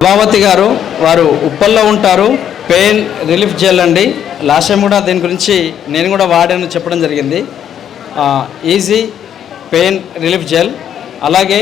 ప్రభావతి గారు వారు ఉప్పల్లో ఉంటారు. పెయిన్ రిలీఫ్ జెల్ అండి లాస్ట్ టైం కూడా దీని గురించి నేను కూడా వాడాను చెప్పడం జరిగింది. Easy pain relief gel. అలాగే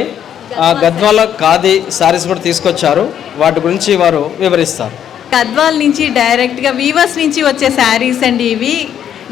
ఆ, గద్వాల ఖాదీ శారీస్ కూడా తీసుకొచ్చారు. వాటి గురించి వారు వివరిస్తారు. గద్వాల్ నుంచి డైరెక్ట్గా వీవర్స్ నుంచి వచ్చే శారీస్ అండి ఇవి.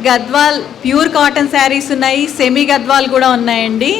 గద్వాల్ ప్యూర్ కాటన్ శారీస్ ఉన్నాయి. సెమీ గద్వాల్ కూడా ఉన్నాయండి.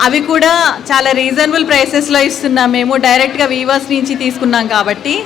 అవి కూడా చాలా రీజనబుల్ ప్రైసెస్లో ఇస్తున్నాం మేము. డైరెక్ట్గా వీవర్స్ నుంచి తీసుకున్నాం కాబట్టి.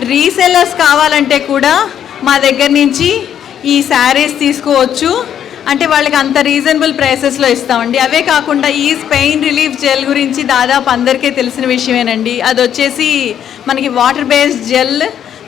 రీసెల్లర్స్ కావాలంటే కూడా మా దగ్గర నుంచి ఈ శారీస్ తీసుకోవచ్చు. అంటే వాళ్ళకి అంత రీజనబుల్ ప్రైసెస్లో ఇస్తామండి. అవే కాకుండా ఈ పెయిన్ రిలీఫ్ జెల్ గురించి దాదాపు అందరికీ తెలిసిన విషయమేనండి. అది వచ్చేసి మనకి water based gel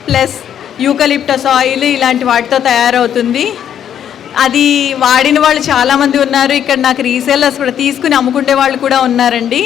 plus eucalyptus oil ఇలాంటి వాటితో తయారవుతుంది. అది వాడిన వాళ్ళు చాలామంది ఉన్నారు. ఇక్కడ నాకు రీసేలర్స్ కూడా తీసుకుని అమ్ముకునే వాళ్ళు కూడా ఉన్నారండి.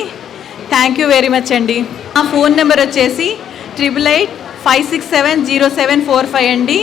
థ్యాంక్ యూ వెరీ మచ్ అండి. నా ఫోన్ నెంబర్ వచ్చేసి triple eight five six seven zero seven four five అండి.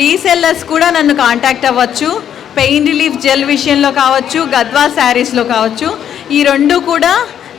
రీసెల్లర్స్ కూడా నన్ను కాంటాక్ట్ అవ్వచ్చు. పెయిన్ రిలీఫ్ జెల్ విషయంలో కావచ్చు గద్వా శారీస్లో కావచ్చు. ఈ రెండు కూడా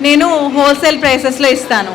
నేను హోల్సేల్ ప్రైసెస్లో ఇస్తాను.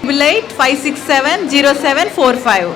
Triple eight five six seven zero seven four five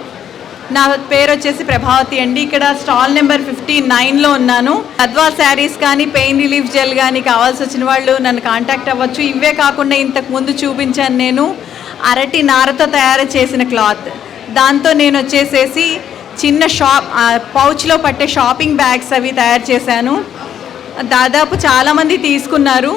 నా పేరు వచ్చేసి ప్రభావతి అండి. ఇక్కడ స్టాల్ నెంబర్ ఫిఫ్టీ నైన్లో ఉన్నాను. అద్వా శారీస్ కానీ పెయిన్ రిలీఫ్ జెల్ కానీ కావాల్సి వచ్చిన వాళ్ళు నన్ను కాంటాక్ట్ అవ్వచ్చు. ఇవే కాకుండా ఇంతకు ముందు చూపించాను నేను. అరటి నారతో తయారు చేసిన క్లాత్. దాంతో నేను వచ్చేసేసి చిన్న షాప్ పౌచ్లో పట్టే షాపింగ్ బ్యాగ్స్ అవి తయారు చేశాను. దాదాపు చాలామంది తీసుకున్నారు.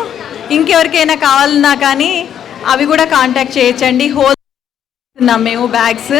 ఇంకెవరికైనా కావాలన్నా కానీ అవి కూడా కాంటాక్ట్ చేయొచ్చండి. హోల్ మేము బ్యాగ్స్.